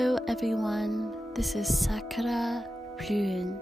everyone. This is Sakura Bluhen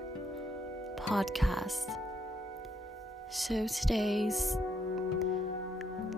podcast. So today's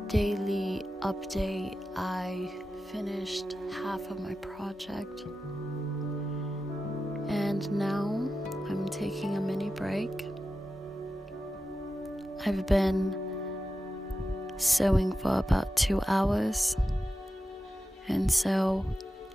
daily update, I finished half of my project, and now I'm taking a mini break. I've been sewing for about two hours, and so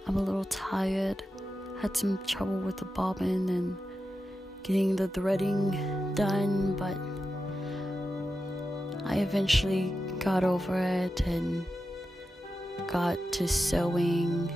I'm a little tired. Had some trouble with the bobbin and getting the threading done, but I eventually got over it and got to sewing,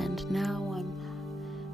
and now I'm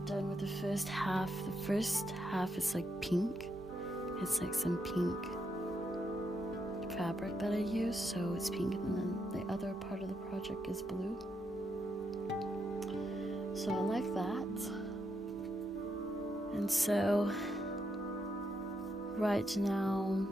done with the first half. The first half is like pink, it's like some pink fabric that I use, so it's pink, and then the other part of the project is blue. So I like that. And so, right now,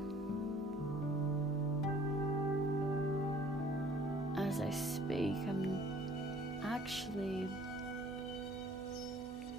as I speak, I'm actually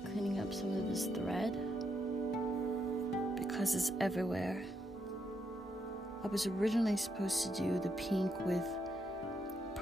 cleaning up some of this thread because it's everywhere. I was originally supposed to do the pink with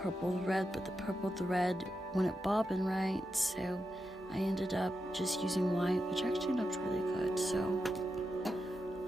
purple thread, but the purple thread wouldn't bobbin right, so I ended up just using white, which actually looked really good. So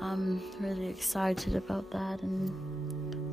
I'm really excited about that, and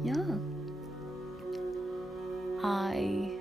yeah, I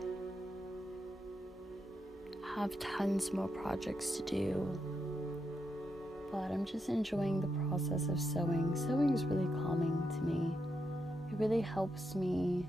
have tons more projects to do. But I'm just enjoying the process of sewing. Sewing is really calming to me. It really helps me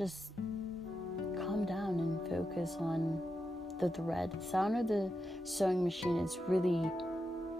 just calm down and focus on the thread. The sound of the sewing machine is really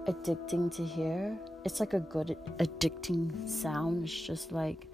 addicting to hear. It's like a good addicting sound. It's just like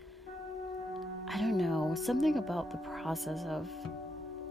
I don't know, something about the process of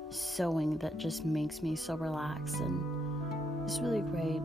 sewing that just makes me so relaxed and it's really great.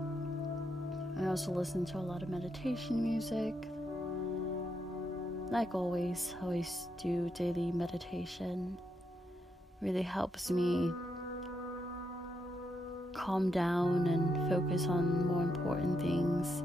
I also listen to a lot of meditation music. Like always, always do daily meditation. Really helps me calm down and focus on more important things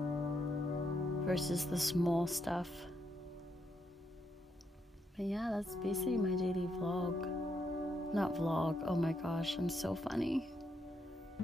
versus the small stuff. But yeah, that's basically my daily vlog. Not vlog, oh my gosh, I'm so funny.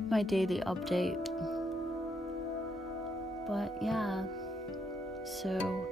My daily update. But yeah, so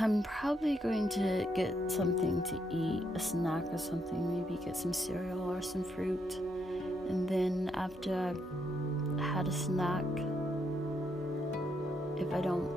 I'm probably going to get something to eat, a snack or something, maybe get some cereal or some fruit. And then after I've had a snack, if I don't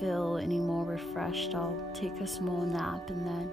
feel any more refreshed, I'll take a small nap and then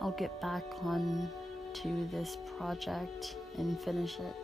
I'll get back on to this project and finish it.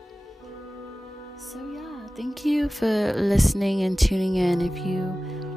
So, yeah, thank you for listening and tuning in. If you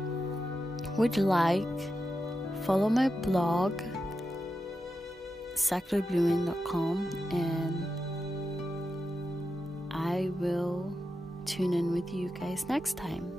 would you like, follow my blog, sakurablumen.com, and I will tune in with you guys next time.